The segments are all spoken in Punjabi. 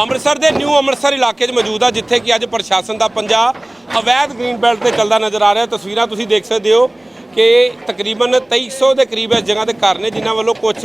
ਅੰਮ੍ਰਿਤਸਰ ਦੇ ਨਿਊ ਅੰਮ੍ਰਿਤਸਰ ਇਲਾਕੇ 'ਚ ਮੌਜੂਦ ਆ, ਜਿੱਥੇ ਕਿ ਅੱਜ ਪ੍ਰਸ਼ਾਸਨ ਦਾ ਪੰਜਾ ਅਵੈਧ ਗ੍ਰੀਨ ਬੈਲਟ ਤੇ ਚੱਲਦਾ ਨਜ਼ਰ ਆ ਰਿਹਾ। ਤਸਵੀਰਾਂ ਤੁਸੀਂ ਦੇਖ ਸਕਦੇ ਹੋ ਕਿ ਤਕਰੀਬਨ 2300 ਦੇ ਕਰੀਬ ਇਸ ਜਗ੍ਹਾ ਤੇ ਘਰ ਨੇ, ਜਿਨ੍ਹਾਂ ਵੱਲੋਂ ਕੁਝ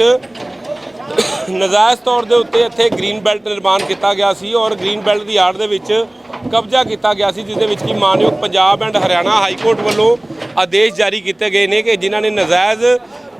ਨਜਾਇਜ਼ ਤੌਰ ਦੇ ਉੱਤੇ ਇੱਥੇ ਗ੍ਰੀਨ ਬੈਲਟ ਨਿਰਮਾਣ ਕੀਤਾ ਗਿਆ ਸੀ ਔਰ ਗ੍ਰੀਨ ਬੈਲਟ ਦੀ ਆੜ ਦੇ ਵਿੱਚ ਕਬਜ਼ਾ ਕੀਤਾ ਗਿਆ ਸੀ, ਜਿਸ ਦੇ ਵਿੱਚ ਕਿ ਮਾਨਯੋਗ Punjab and Haryana high court ਵੱਲੋਂ ਆਦੇਸ਼ ਜਾਰੀ ਕੀਤੇ ਗਏ ਨੇ ਕਿ ਜਿਨ੍ਹਾਂ ਨੇ ਨਜਾਇਜ਼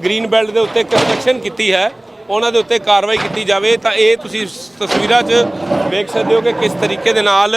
ਗ੍ਰੀਨ ਬੈਲਟ ਦੇ ਉੱਤੇ ਕੰਸਟਰਕਸ਼ਨ ਕੀਤੀ ਹੈ। ਉਹਨਾਂ ਦੇ ਉੱਤੇ ਕਾਰਵਾਈ ਕੀਤੀ ਜਾਵੇ, ਤਾਂ ਇਹ ਤੁਸੀਂ ਤਸਵੀਰਾਂ 'ਚ ਵੇਖ ਸਕਦੇ ਹੋ ਕਿ ਕਿਸ ਤਰੀਕੇ ਦੇ ਨਾਲ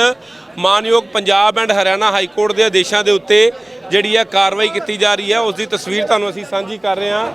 ਮਾਨਯੋਗ Punjab and Haryana high court ਦੇ ਆਦੇਸ਼ਾਂ ਦੇ ਉੱਤੇ ਜਿਹੜੀ ਹੈ ਕਾਰਵਾਈ ਕੀਤੀ ਜਾ ਰਹੀ ਹੈ ਉਸ ਦੀ ਤਸਵੀਰ ਤੁਹਾਨੂੰ ਅਸੀਂ ਸਾਂਝੀ ਕਰ ਰਹੇ ਹਾਂ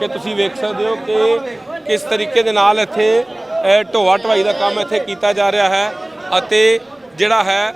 ਕਿ ਤੁਸੀਂ ਵੇਖ ਸਕਦੇ ਹੋ ਕਿ ਕਿਸ ਤਰੀਕੇ ਦੇ ਨਾਲ ਇੱਥੇ ਢੋਆ ਢਵਾਈ ਦਾ ਕੰਮ ਇੱਥੇ ਕੀਤਾ ਜਾ ਰਿਹਾ ਹੈ ਅਤੇ ਜਿਹੜਾ ਹੈ,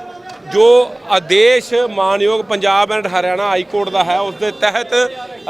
ਜੋ ਆਦੇਸ਼ ਮਾਨਯੋਗ Punjab and Haryana high court ਦਾ ਹੈ, ਉਸ ਦੇ ਤਹਿਤ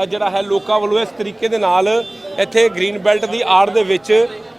ਜਿਹੜਾ ਹੈ, ਲੋਕਾਂ ਵੱਲੋਂ ਇਸ ਤਰੀਕੇ ਦੇ ਨਾਲ ਇੱਥੇ ਗ੍ਰੀਨ ਬੈਲਟ ਦੀ ਆੜ ਦੇ ਵਿੱਚ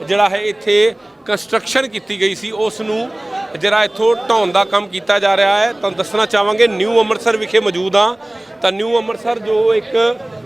ਜਿਹੜਾ ਹੈ ਇੱਥੇ ਕੰਸਟਰਕਸ਼ਨ ਕੀਤੀ ਗਈ ਸੀ, ਉਸ ਨੂੰ ਜਿਹੜਾ ਇੱਥੋਂ ਢਾਉਣ ਦਾ ਕੰਮ ਕੀਤਾ ਜਾ ਰਿਹਾ ਹੈ। ਤੁਹਾਨੂੰ ਦੱਸਣਾ ਚਾਹਾਂਗੇ, ਨਿਊ ਅੰਮ੍ਰਿਤਸਰ ਵਿਖੇ ਮੌਜੂਦ ਹਾਂ। ਤਾਂ ਨਿਊ ਅੰਮ੍ਰਿਤਸਰ ਜੋ ਇੱਕ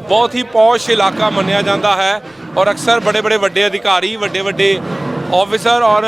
ਬਹੁਤ ਹੀ ਪੌਸ਼ ਇਲਾਕਾ ਮੰਨਿਆ ਜਾਂਦਾ ਹੈ ਔਰ ਅਕਸਰ ਬੜੇ ਬੜੇ ਵੱਡੇ ਅਧਿਕਾਰੀ ਵੱਡੇ ਵੱਡੇ ਆਫੀਸਰ ਔਰ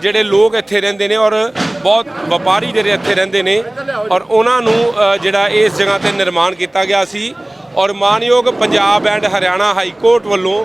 ਜਿਹੜੇ ਲੋਕ ਇੱਥੇ ਰਹਿੰਦੇ ਨੇ ਔਰ ਬਹੁਤ ਵਪਾਰੀ ਜਿਹੜੇ ਇੱਥੇ ਰਹਿੰਦੇ ਨੇ ਔਰ ਉਹਨਾਂ ਨੂੰ ਜਿਹੜਾ ਇਸ ਜਗ੍ਹਾ ਤੇ ਨਿਰਮਾਣ ਕੀਤਾ ਗਿਆ ਸੀ। ਔਰ ਮਾਨਯੋਗ Punjab and Haryana high court ਵੱਲੋਂ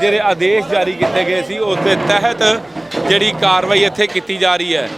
ਜਿਹੜੇ ਆਦੇਸ਼ ਜਾਰੀ ਕੀਤੇ ਗਏ ਸੀ ਉਸ ਦੇ ਤਹਿਤ ਜਿਹੜੀ ਕਾਰਵਾਈ ਇੱਥੇ ਕੀਤੀ ਜਾ ਰਹੀ ਹੈ।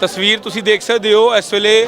ਤਸਵੀਰ ਤੁਸੀਂ ਦੇਖ ਸਕਦੇ ਹੋ, ਇਸ ਵੇਲੇ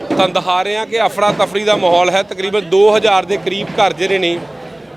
ਤੁਹਾਨੂੰ ਦਿਖਾ ਰਹੇ ਹਾਂ ਕਿ ਅਫਰਾ ਤਫਰੀ ਦਾ ਮਾਹੌਲ ਹੈ। ਤਕਰੀਬਨ 2000 ਦੇ ਕਰੀਬ ਘਰ ਜਿਹੜੇ ਨੇ,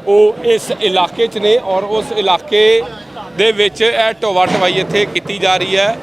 ਉਹ ਇਸ ਇਲਾਕੇ 'ਚ ਨੇ ਔਰ ਉਸ ਇਲਾਕੇ ਦੇ ਵਿੱਚ ਇਹ ਢੋਵਾ ਢਵਾਈ ਇੱਥੇ ਕੀਤੀ ਜਾ ਰਹੀ ਹੈ।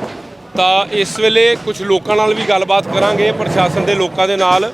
ਤਾਂ ਇਸ ਵੇਲੇ ਕੁਝ ਲੋਕਾਂ ਨਾਲ ਵੀ ਗੱਲਬਾਤ ਕਰਾਂਗੇ, ਪ੍ਰਸ਼ਾਸਨ ਦੇ ਲੋਕਾਂ ਦੇ ਨਾਲ।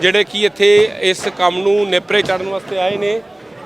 ਜਿਹੜੇ ਕਿ ਇੱਥੇ ਇਸ ਕੰਮ ਨੂੰ ਨੇਪਰੇ ਚੜਨ ਵਾਸਤੇ ਆਏ ਨੇ,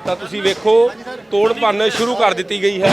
ਤਾਂ ਤੁਸੀਂ ਵੇਖੋ, ਤੋੜ ਭੰਨ ਸ਼ੁਰੂ ਕਰ ਦਿੱਤੀ ਗਈ ਹੈ।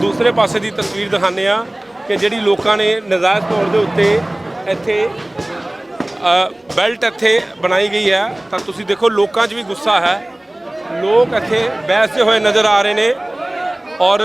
ਦੂਸਰੇ ਪਾਸੇ ਦੀ ਤਸਵੀਰ ਦਿਖਾਉਂਦੇ ਆ ਕਿ ਜਿਹੜੀ ਲੋਕਾਂ ਨੇ ਨਜਾਇਜ਼ ਤੌਰ ਦੇ ਉੱਤੇ ਇੱਥੇ ਬੈਲਟ ਇੱਥੇ ਬਣਾਈ ਗਈ ਹੈ। ਤਾਂ ਤੁਸੀਂ ਦੇਖੋ, ਲੋਕਾਂ 'ਚ ਵੀ ਗੁੱਸਾ ਹੈ। ਲੋਕ ਇੱਥੇ ਬਹਿਸਦੇ ਹੋਏ ਨਜ਼ਰ ਆ ਰਹੇ ਨੇ ਔਰ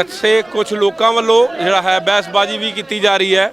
ਇੱਥੇ ਕੁਝ ਲੋਕਾਂ ਵੱਲੋਂ ਜਿਹੜਾ ਹੈ ਬਹਿਸਬਾਜ਼ੀ ਵੀ ਕੀਤੀ ਜਾ ਰਹੀ ਹੈ।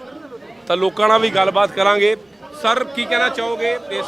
ਤਾਂ ਲੋਕਾਂ ਨਾਲ ਵੀ ਗੱਲਬਾਤ ਕਰਾਂਗੇ। ਸਰ ਕੀ ਕਹਿਣਾ ਚਾਹੋਗੇ ਇਸ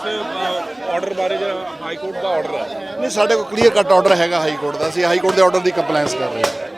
ਆਰਡਰ ਬਾਰੇ ਜਿਹੜਾ ਹਾਈ ਕੋਰਟ ਦਾ ਆਰਡਰ ਹੈ? ਨਹੀਂ ਸਾਡੇ ਕੋਲ ਕਲੀਅਰ ਕੱਟ ਆਰਡਰ ਹੈਗਾ ਹਾਈ ਕੋਰਟ ਦਾ। ਅਸੀਂ ਹਾਈ ਕੋਰਟ ਦੇ ਆਰਡਰ ਦੀ ਕੰਪਲੇਂਸ ਕਰ ਰਹੇ ਹਾਂ।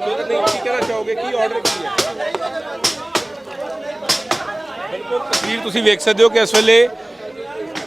ਨਹੀਂ ਕੀ ਕਹਿਣਾ ਚਾਹੋਗੇ? ਕੀ ਆਰਡਰ ਕੀ ਹੈ? ਬਿਲਕੁਲ ਤਸਵੀਰ ਤੁਸੀਂ ਵੇਖ ਸਕਦੇ ਹੋ ਕਿ ਇਸ ਵੇਲੇ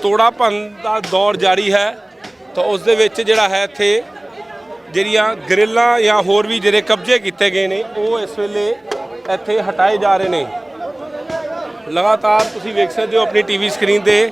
ਤੋੜਾ ਭੰਨ ਦਾ ਦੌਰ ਜਾਰੀ ਹੈ। ਤਾਂ ਉਸ ਦੇ ਵਿੱਚ ਜਿਹੜਾ ਹੈ ਇੱਥੇ ਜਿਹੜੀਆਂ ਗ੍ਰਿਲਾਂ ਜਾਂ ਹੋਰ ਵੀ ਜਿਹੜੇ ਕਬਜ਼ੇ ਕੀਤੇ ਗਏ ਨੇ ਉਹ ਇਸ ਵੇਲੇ ਇੱਥੇ ਹਟਾਏ ਜਾ ਰਹੇ ਨੇ। ਲਗਾਤਾਰ ਤੁਸੀਂ ਵੇਖ ਸਕਦੇ ਹੋ ਆਪਣੀ ਟੀਵੀ ਸਕਰੀਨ ਤੇ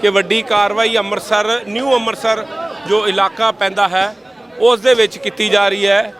ਕਿ ਵੱਡੀ ਕਾਰਵਾਈ ਅੰਮ੍ਰਿਤਸਰ ਨਿਊ ਅੰਮ੍ਰਿਤਸਰ ਜੋ ਇਲਾਕਾ ਪੈਂਦਾ ਹੈ, ਉਸ ਦੇ ਵਿੱਚ ਕੀਤੀ ਜਾ ਰਹੀ ਹੈ।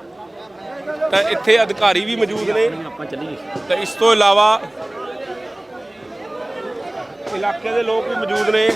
ਤਾਂ ਇੱਥੇ ਅਧਿਕਾਰੀ ਵੀ ਮੌਜੂਦ ਨੇ। ਤਾਂ ਇਸ ਤੋਂ ਇਲਾਵਾ ਇਲਾਕੇ ਦੇ ਲੋਕ ਵੀ ਮੌਜੂਦ ਨੇ।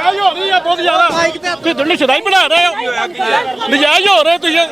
ਨਜਾਇਜ਼ ਹੋ ਰਹੀ ਹੈ ਬਹੁਤ ਜ਼ਿਆਦਾ। ਤੁਸੀਂ ਦੁੱਲੀ ਸ਼ਦਾਈ ਬਣਾ ਰਹੇ ਹੋ। ਨਜਾਇਜ਼ ਹੋ ਰਹੇ ਤੁਸੀਂ।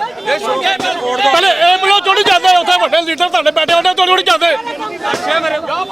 ਪਹਿਲੇ ਇਹ ਬਲੋ ਚੋੜੀ ਜਾਂਦੇ ਉੱਥੇ ਵੱਡੇ ਲੀਡਰ ਤੁਹਾਡੇ ਬੈਠੇ ਉਹਨੇ ਤੋਂ ਨਹੀਂ ਜਾਂਦੇ।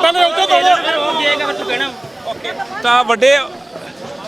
ਪਹਿਲੇ ਉੱਥੇ ਤੋਂ ਤਾਂ ਵੱਡੇ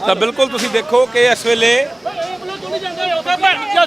ਤਾਂ ਬਿਲਕੁਲ ਤੁਸੀਂ ਦੇਖੋ ਕਿ ਇਸ ਵੇਲੇ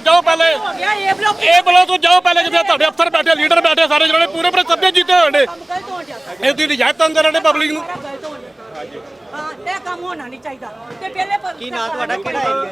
ਜਾਓ ਪਹਿਲੇ। ਇਹ ਬਲੋ ਤੋਂ ਜਾਓ ਪਹਿਲੇ ਜਿੱਥੇ ਤੁਹਾਡੇ ਅਫਸਰ ਬੈਠੇ ਲੀਡਰ ਬੈਠੇ ਸਾਰੇ ਜਿਹੜੇ ਪੂਰੇ ਪੂਰੇ ਸੱਭੇ ਜੀਤੇ ਹੋਏ ਨੇ। ਇਹ ਤੁਸੀਂ ਨਜਾਇਜ਼ ਤੰਗ ਕਰ ਰਹੇ ਨੇ ਪਬਲਿਕ ਨੂੰ। ਹਾਂ ਇਹ ਕੰਮ ਹੋਣਾ ਨਹੀਂ ਚਾਹੀਦਾ। ਤੇ ਪਹਿਲੇ ਕੀ ਨਾਂ ਤੁਹਾਡਾ? ਕਿਹੜਾ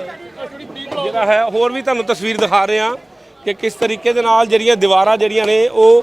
ਜਿਹੜਾ ਹੈ ਹੋਰ ਵੀ ਤੁਹਾਨੂੰ ਤਸਵੀਰ ਦਿਖਾ ਰਹੇ ਹਾਂ ਕਿ ਕਿਸ ਤਰੀਕੇ ਦੇ ਨਾਲ ਜਿਹੜੀਆਂ ਦੀਵਾਰਾਂ ਜਿਹੜੀਆਂ ਨੇ ਉਹ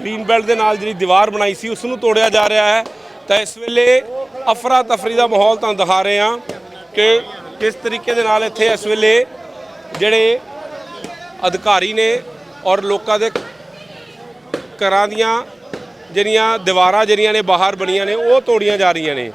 ਗ੍ਰੀਨ ਬੈਲਟ ਦੇ ਨਾਲ ਜਿਹੜੀ ਦੀਵਾਰ ਬਣਾਈ ਸੀ ਉਸ ਨੂੰ ਤੋੜਿਆ ਜਾ ਰਿਹਾ ਹੈ। ਤਾਂ ਇਸ ਵੇਲੇ ਅਫਰਾ ਤਫਰੀ ਦਾ ਮਾਹੌਲ ਤੁਹਾਨੂੰ ਦਿਖਾ ਰਹੇ ਹਾਂ ਕਿ ਕਿਸ ਤਰੀਕੇ ਦੇ ਨਾਲ ਇੱਥੇ ਇਸ ਵੇਲੇ ਜਿਹੜੇ ਅਧਿਕਾਰੀ ਨੇ ਔਰ ਲੋਕਾਂ ਦੇ ਘਰਾਂ ਦੀਆਂ ਜਿਹੜੀਆਂ ਦੀਵਾਰਾਂ ਜਿਹੜੀਆਂ ਨੇ ਬਾਹਰ ਬਣੀਆਂ ਨੇ ਉਹ ਤੋੜੀਆਂ ਜਾ ਰਹੀਆਂ ਨੇ।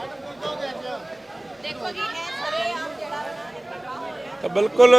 ਤਾਂ ਬਿਲਕੁਲ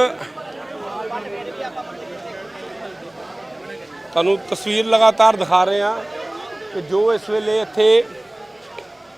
ਤੁਹਾਨੂੰ ਤਸਵੀਰ ਲਗਾਤਾਰ ਦਿਖਾ ਰਹੇ ਹਾਂ ਕਿ ਜੋ ਇਸ ਵੇਲੇ ਇੱਥੇ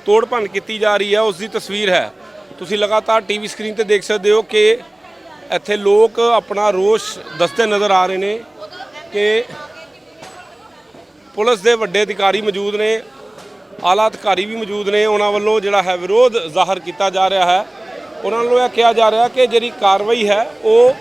ਤੋੜ ਭੰਨ ਕੀਤੀ ਜਾ ਰਹੀ ਹੈ ਉਸ ਦੀ ਤਸਵੀਰ ਹੈ। ਤੁਸੀਂ ਲਗਾਤਾਰ ਟੀਵੀ ਸਕਰੀਨ ਤੇ ਦੇਖ ਸਕਦੇ ਹੋ ਕਿ ਇੱਥੇ ਲੋਕ ਆਪਣਾ ਰੋਸ਼ ਦੱਸਦੇ ਨਜ਼ਰ ਆ ਰਹੇ ਨੇ ਕਿ ਪੁਲਿਸ ਦੇ ਵੱਡੇ ਅਧਿਕਾਰੀ ਮੌਜੂਦ ਨੇ, ਆਲਾ ਅਧਿਕਾਰੀ ਵੀ ਮੌਜੂਦ ਨੇ। ਉਹਨਾਂ ਵੱਲੋਂ ਜਿਹੜਾ ਹੈ ਵਿਰੋਧ ਜ਼ਾਹਰ ਕੀਤਾ ਜਾ ਰਿਹਾ ਹੈ। ਉਹਨਾਂ ਵੱਲੋਂ ਇਹ ਕਿਹਾ ਜਾ ਰਿਹਾ ਕਿ ਜਿਹੜੀ ਕਾਰਵਾਈ ਹੈ ਉਹ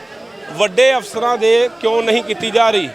ਵੱਡੇ ਅਫਸਰਾਂ ਦੇ ਕਿਉਂ ਨਹੀਂ ਕੀਤੀ ਜਾ ਰਹੀ?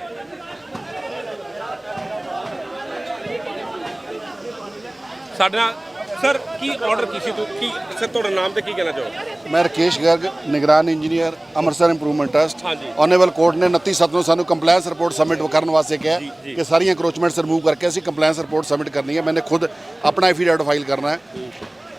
ਸਾਡੇ ਨਾਲ ਸਰ ਕੀ ਆਰਡਰ ਕਿਸੇ ਤੋਂ? ਕੀ ਸਰ ਤੁਹਾਡਾ ਨਾਮ ਤੇ ਕੀ ਕਹਿਣਾ ਚਾਹੋਗੇ? ਮੈਂ ਰਕੇਸ਼ ਗਰਗ ਨਿਗਰਾਨ ਇੰਜੀਨੀਅਰ ਅੰਮ੍ਰਿਤਸਰ ਇੰਪਰੂਵਮੈਂਟ ਟਰਸਟ ਹਾਂਜੀ। ਆਨਰੇਬਲ ਕੋਰਟ ਨੇ 29 ਸੱਤ ਨੂੰ ਸਾਨੂੰ ਕੰਪਲਾਈਂਸ ਰਿਪੋਰਟ ਸਬਮਿਟ ਕਰਨ ਵਾਸਤੇ ਕਿਹਾ ਕਿ ਸਾਰੀਆਂ ਕਰੋਚਮੈਂਟਸ ਰਿਮੂਵ ਕਰਕੇ ਅਸੀਂ ਕੰਪਲਾਈਂਸ ਰਿਪੋਰਟ ਸਬਮਿਟ ਕਰਨੀ ਹੈ। ਮੈंने ਖੁਦ ਆਪਣਾ ਐਫੀਡੈਵਿਟ ਫਾਈਲ ਕਰਨਾ ਹੈ।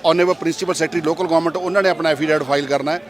Honourable principal secretary local government ਉਹਨਾਂ ਨੇ ਆਪਣਾ ਐਫੀਡੈਵਿਟ ਫਾਈਲ ਕਰਨਾ ਹੈ।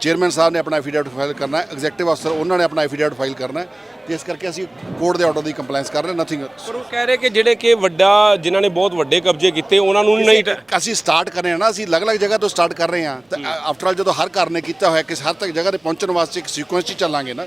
ਚੇਅਰਮੈਨ ਸਾਹਿਬ ਨੇ ਆਪਣਾ ਐਫੀਡੈਵਿਟ ਫਾਈਲ ਕਰਨਾ ਹੈ। ਐਗਜ਼ੈਕਟਿਵ ਅਫਸਰ ਉਹਨਾਂ ਨੇ ਆਪਣਾ ਐਫੀਡੈਵਿਟ ਫਾਈਲ ਕਰਨਾ ਹੈ। ਤੇ ਇਸ ਕਰਕੇ ਅਸੀਂ ਕੋਰਟ ਦੇ ਆਰਡਰ ਦੀ ਕੰਪਲਾਈਂਸ ਕਰ ਰਹੇ ਨਥਿੰਗ ਪਰ ਉਹ ਕਹਿ ਰਹੇ ਕਿ ਜਿਹੜੇ ਕਿ ਵੱਡਾ ਜਿਨ੍ਹਾਂ ਨੇ ਬਹੁਤ ਵੱਡੇ ਕਬਜ਼ੇ ਕੀਤੇ ਉਹਨਾਂ ਨੂੰ ਨਹੀਂ ਅਸੀਂ ਸਟਾਰਟ ਕਰ ਰਹੇ ਹਾਂ ਨਾ ਅਸੀਂ ਅਲੱਗ-ਅਲੱਗ ਜਗ੍ਹਾ ਤੋਂ ਸਟਾਰਟ ਕਰ ਰਹੇ ਹਾਂ। ਤਾਂ ਆਫਟਰ ਆਲ ਜਦੋਂ ਹਰ ਘਰ ਨੇ ਕੀਤਾ ਹੋਇਆ ਕਿਸ ਹੱਦ ਤੱਕ ਜਗ੍ਹਾ ਤੇ ਪਹੁੰਚਣ ਵਾਸਤੇ ਇੱਕ ਸੀਕੁਐਂਸ 'ਚ ਹੀ ਚੱਲਾਂਗੇ ਨਾ।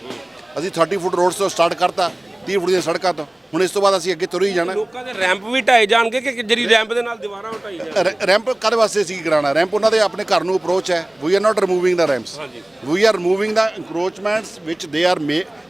ਅਸੀਂ 30 ਫੁੱਟ ਰੋਡਸ ਤੋਂ ਸਟਾਰਟ ਕਰਤਾ। 30 ਫੁੱਟ ਦੀਆਂ ਸੜਕਾਂ ਤੋਂ। ਹੁਣ ਇਸ ਤੋਂ ਬਾਅਦ ਅਸੀਂ ਅੱਗੇ ਤੁਰ ਹੀ ਜਾਣਾ। ਲੋਕਾਂ ਦੇ ਰੈਂਪ ਵੀ ਢਾਏ ਜਾਣਗੇ ਕਿ ਜਿਹੜੀ ਰੈਂਪ ਦੇ ਨਾਲ ਦੀਵਾਰਾਂ ਉਟਾਈ ਜਾਣ ਰੈ- ਰੈਂਪ ਕਦੇ ਵਾਸਤੇ ਅਸੀਂ ਕੀ ਕਰਾਉਣਾ? ਰੈਂਪ ਉਹਨਾਂ ਦੇ ਆਪਣੇ ਘਰ ਨੂੰ ਅਪਰੋਚ ਹੈ। We are not removing the ramps we are removing the encroachments which they are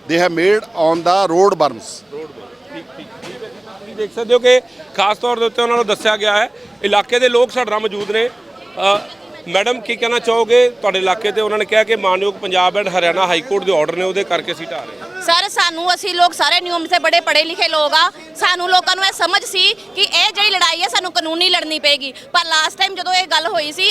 they have made on the road berms ਤੁਸੀਂ ਦੇਖ ਸਕਦੇ ਹੋ ਕਿ ਖਾਸ ਤੌਰ ਦੇ ਉੱਤੇ ਉਹਨਾਂ ਨੂੰ ਦੱਸਿਆ ਗਿਆ ਹੈ ਇਲਾਕੇ ਦੇ ਲੋਕ ਸਾਡੇ ਨਾਲ ਮੌਜੂਦ ਨੇ। ਅ, ਮੈਡਮ ਕੀ ਕਹਿਣਾ ਚਾਹੋਗੇ? ਤੁਹਾਡੇ ਇਲਾਕੇ ਤੇ ਉਹਨਾਂ ਨੇ ਕਿਹਾ ਕਿ ਮਾਨਯੋਗ Punjab and Haryana high court ਦੇ ਆਰਡਰ ਨੇ ਉਹਦੇ ਕਰਕੇ ਸੀ ਢਾਹ ਰਹੇ। ਸਰ, ਸਾਨੂੰ ਅਸੀਂ ਲੋਕ ਸਾਰੇ ਨਿਯਮ ਸੇ ਬੜੇ ਪੜੇ ਲਿਖੇ ਲੋਕ ਆ। ਸਾਨੂੰ ਲੋਕਾਂ ਨੂੰ ਇਹ ਸਮਝ ਸੀ ਕਿ ਇਹ ਜਿਹੜੀ ਲੜਾਈ ਹੈ ਸਾਨੂੰ ਕਾਨੂੰਨੀ ਲੜਨੀ ਪਏਗੀ। ਪਰ ਲਾਸਟ ਟਾਈਮ ਜਦੋਂ ਇਹ ਗੱਲ ਹੋਈ ਸੀ,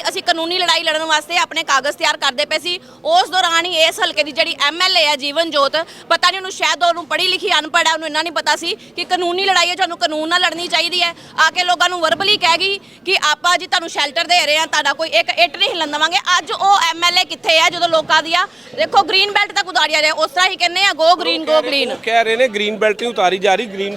ਅਸੀਂ ਕਾਨੂੰਨੀ ਲੜਾਈ ਲੜਨ ਵਾਸਤੇ ਆਪਣੇ ਕਾਗਜ਼ ਤਿਆਰ ਕਰਦੇ ਪਏ ਸੀ। ਉਸ ਦੌਰਾਨ ਹੀ ਇਸ ਹਲਕੇ ਦੀ ਜਿਹੜੀ ਐਮਐਲਏ ਹੈ ਜੀਵਨ ਜੋਤ ਪਤਾ ਨਹੀਂ ਉਹਨੂੰ ਸ਼ਾਇਦ ਉਹਨੂੰ ਪੜ੍ਹੀ ਲਿਖੀ ਅਨਪੜ੍ਹ ਹੈ ਉਹਨੂੰ ਇੰਨਾ ਨਹੀਂ ਪਤਾ ਸੀ ਕਿ ਕਾਨੂੰਨੀ ਲੜਾਈ ਹੈ ਤੁਹਾਨੂੰ ਕਾਨੂੰਨ ਨਾਲ ਲੜਨੀ ਚਾਹੀਦੀ ਹੈ। ਆ ਕੇ ਲੋਕਾਂ ਨੂੰ ਵਰਬਲੀ ਕਹਿ ਗਈ ਕਿ ਆਪਾਂ ਜੀ ਤੁਹਾਨੂੰ ਸ਼ੈਲਟਰ ਦੇ ਰਹੇ ਹਾਂ ਤੁਹਾਡਾ ਕੋਈ ਇੱਕ ਇੱਟ ਨਹੀਂ ਹਿੱਲਣ ਦੇਵਾਂਗੇ। ਅੱਜ ਉਹ ਐਮਐਲਏ ਕਿੱਥੇ ਹੈ ਜਦੋਂ ਲੋਕਾਂ ਦੀਆਂ ਦੇਖੋ ਗ੍ਰੀਨ ਬੈਲਟ ਤੱਕ ਉਦਾੜਿਆ ਰਿਹਾ ਉਸ ਤਰ੍ਹਾਂ ਹੀ ਕਹਿੰਦੇ ਆ ਗੋ ਗ੍ਰੀਨ ਗੋ ਗ੍ਰੀਨ ਕਹਿ ਰਹੇ ਨੇ ਗ੍ਰੀਨ ਬੈਲਟ ਨਹੀਂ ਉਤਾਰੀ ਜਾ ਰਹੀ। ਗ੍ਰੀਨ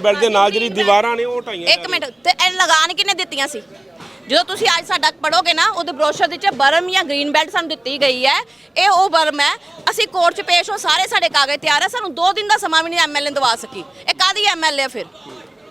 ਬੈਲਟ ਦੇ ਨਾਲ ਜਿਹੜੀ ਦੀਵਾਰਾਂ ਨੇ ਉਹ ਢਾਈਆਂ ਇੱਕ ਮਿੰਟ ਤੇ ਇਹ ਲਗਾਨ ਕਿਨੇ ਦਿੱਤੀਆਂ ਸੀ? ਜਦੋਂ ਤੁਸੀਂ ਅੱਜ ਸਾਡਾ ਪੜੋਗੇ ਨਾ ਉਹਦੇ ਬਰੋਸ਼ਰ ਦੇ ਵਿੱਚ ਬਰਮ ਜਾਂ ਗ੍ਰੀਨ ਬੈਲਟ ਸਾਨੂੰ ਦਿੱਤੀ ਗਈ ਹੈ। ਇਹ ਉਹ ਬਰਮ ਹੈ। ਅਸੀਂ ਕੋਰਟ 'ਚ ਪੇਸ਼ ਹੋ ਸਾਰੇ ਸਾਡੇ ਕਾਗਜ਼ ਤਿਆਰ ਹੈ। ਸਾਨੂੰ 2 ਦਿਨ ਦਾ ਸਮਾਂ ਵੀ ਨਹੀਂ ਐਮਐਲਏ ਦਵਾ ਸਕੀ। ਇਹ ਕਾਦੀ ਐਮਐਲਏ ਫਿਰ?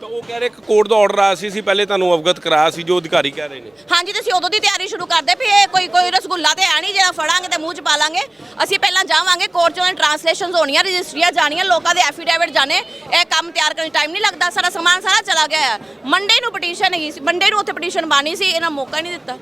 ਤਾਂ ਉਹ ਕਹਿ ਰਹੇ ਕਿ ਕੋਰਟ ਦਾ ਆਰਡਰ ਆਇਆ ਸੀ ਅਸੀਂ ਪਹਿਲੇ ਤੁਹਾਨੂੰ ਅਵਗਤ ਕਰਾਇਆ ਸੀ ਜੋ ਅਧਿਕਾਰੀ ਕਹਿ ਰਹੇ ਨੇ। ਹਾਂਜੀ ਤੇ ਅਸੀਂ ਉਦੋਂ ਦੀ ਤਿਆਰੀ ਸ਼ੁਰੂ ਕਰਦੇ ਵੀ ਇਹ ਕੋਈ ਕੋਈ ਰਸਗੁੱਲਾ ਤੇ ਹੈ ਨਹੀਂ ਜਿਹੜਾ ਫੜਾਂਗੇ ਤੇ ਮੂੰਹ 'ਚ ਪਾ ਲਾਂਗੇ। ਅਸੀਂ ਪਹਿਲਾਂ ਜਾਵਾਂਗੇ ਕੋਰਟ 'ਚ ਟ੍ਰਾਂਸਲੇਸ਼ਨਸ ਹੋਣੀਆਂ ਰਜਿਸਟਰੀਆਂ ਜਾਣੀਆਂ ਲੋਕਾਂ ਦੇ ਐਫੀਡੇਵਿਟ ਜਾਣੇ। ਇਹ ਕੰਮ ਤਿਆਰ ਕਰਨ ਟਾਈਮ ਨਹੀਂ ਲੱਗਦਾ ਸਾਰਾ ਸਮਾਨ ਸਾਰਾ ਚਲਾ ਗਿਆ ਹੈ ਮੰਡੇ ਨੂੰ ਪਟੀਸ਼ਨ ਹੈਗੀ ਸੀ ਮੰਡੇ ਨੂੰ ਉੱਥੇ ਪਟੀਸ਼ਨ ਬਾਣੀ ਸੀ ਇਹਨਾਂ ਮੌਕਾ ਨਹੀਂ ਦਿੱਤਾ।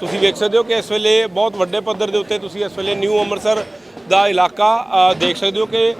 ਤੁਸੀਂ ਵੇਖ ਸਕਦੇ ਹੋ ਕਿ ਇਸ ਵੇਲੇ ਬਹੁਤ ਵੱਡੇ ਪੱਧਰ ਦੇ ਉੱਤੇ ਤੁਸੀਂ ਇਸ ਵੇਲੇ ਨਿਊ ਅੰਮ੍ਰਿਤਸਰ ਦਾ ਇਲਾਕਾ ਦੇਖ ਸਕਦੇ ਹੋ ਕਿ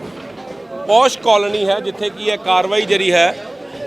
ਪੌਸ਼ ਕਾਲੋਨੀ ਹੈ, ਜਿੱਥੇ ਕੀ ਇਹ ਕਾਰਵਾਈ ਜਿਹੜੀ ਹੈ,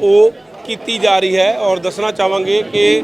ਉਹ ਕੀਤੀ ਜਾ ਰਹੀ ਹੈ ਔਰ ਦੱਸਣਾ ਚਾਹਾਂਗੇ ਕਿ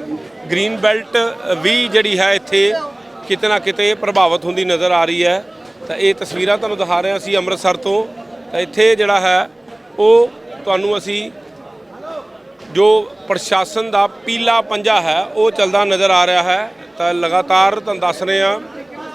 ਗ੍ਰੀਨ ਬੈਲਟ ਵੀ ਜਿਹੜੀ ਹੈ, ਇੱਥੇ ਕਿਤੇ ਨਾ ਕਿਤੇ ਪ੍ਰਭਾਵਿਤ ਹੁੰਦੀ ਨਜ਼ਰ ਆ ਰਹੀ ਹੈ। ਤਾਂ ਇਹ ਤਸਵੀਰਾਂ ਤੁਹਾਨੂੰ ਦਿਖਾ ਰਹੇ ਹਾਂ ਅਸੀਂ ਅੰਮ੍ਰਿਤਸਰ ਤੋਂ। ਤਾਂ ਇੱਥੇ ਜਿਹੜਾ ਹੈ, ਉਹ ਤੁਹਾਨੂੰ ਅਸੀਂ ਜੋ ਪ੍ਰਸ਼ਾਸਨ ਦਾ ਪੀਲਾ ਪੰਜਾ ਹੈ, ਉਹ ਚੱਲਦਾ ਨਜ਼ਰ ਆ ਰਿਹਾ ਹੈ। ਤਾਂ ਲਗਾਤਾਰ ਤੁਹਾਨੂੰ ਦੱਸ ਰਹੇ ਹਾਂ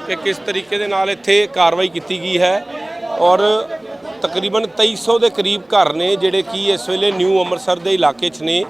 ਕਿ ਕਿਸ ਤਰੀਕੇ ਦੇ ਨਾਲ ਇੱਥੇ ਕਾਰਵਾਈ ਕੀਤੀ ਗਈ ਹੈ ਔਰ ਤਕਰੀਬਨ 2300 ਦੇ ਕਰੀਬ ਘਰ ਨੇ ਜਿਹੜੇ ਕਿ ਇਸ ਵੇਲੇ ਨਿਊ ਅੰਮ੍ਰਿਤਸਰ ਦੇ ਇਲਾਕੇ 'ਚ ਨੇ।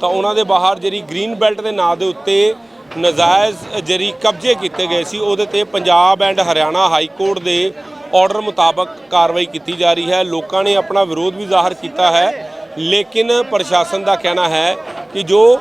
ਤਾਂ ਉਹਨਾਂ ਦੇ ਬਾਹਰ ਜਿਹੜੀ ਗ੍ਰੀਨ ਬੈਲਟ ਦੇ ਨਾਂ ਦੇ ਉੱਤੇ ਨਜਾਇਜ਼ ਜਿਹੜੀ ਕਬਜ਼ੇ ਕੀਤੇ ਗਏ ਸੀ, ਉਹਦੇ ਤੇ Punjab and Haryana high court ਦੇ ਆਰਡਰ ਮੁਤਾਬਕ ਕਾਰਵਾਈ ਕੀਤੀ ਜਾ ਰਹੀ ਹੈ। ਲੋਕਾਂ ਨੇ ਆਪਣਾ ਵਿਰੋਧ ਵੀ ਜ਼ਾਹਰ ਕੀਤਾ ਹੈ, ਲੇਕਿਨ ਪ੍ਰਸ਼ਾਸਨ ਦਾ ਕਹਿਣਾ ਹੈ ਕਿ ਜੋ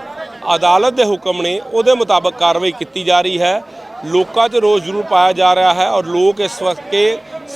ਅਦਾਲਤ ਦੇ ਹੁਕਮ ਨੇ, ਉਹਦੇ ਮੁਤਾਬਕ ਕਾਰਵਾਈ ਕੀਤੀ ਜਾ ਰਹੀ ਹੈ। ਲੋਕਾਂ 'ਚ ਰੋਸ ਜ਼ਰੂਰ ਪਾਇਆ ਜਾ ਰਿਹਾ ਹੈ ਔਰ ਲੋਕ ਇਸ ਵਕਤ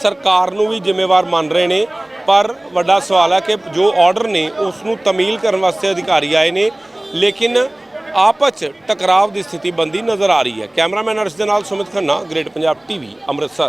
ਸਰਕਾਰ ਨੂੰ ਵੀ ਜ਼ਿੰਮੇਵਾਰ ਮੰਨ ਰਹੇ ਨੇ, ਪਰ ਵੱਡਾ ਸਵਾਲ ਹੈ ਕਿ ਜੋ ਆਰਡਰ ਨੇ ਉਸ ਨੂੰ ਤਮੀਲ ਕਰਨ ਵਾਸਤੇ ਅਧਿਕਾਰੀ ਆਏ ਨੇ, ਲੇਕਿਨ ਆਪਸ 'ਚ ਟਕਰਾਵ ਦੀ ਸਥਿਤੀ ਬੰਦੀ ਨਜ਼ਰ ਆ ਰਹੀ ਹੈ। ਕੈਮਰਾਮੈਨ ਅਰਸ਼ ਦੇ ਨਾਲ ਸੁਮਿਤ ਖੰਨਾ ਗ੍ਰੇਟ ਪੰਜਾਬ ਟੀਵੀ ਅੰਮ੍ਰਿਤਸਰ।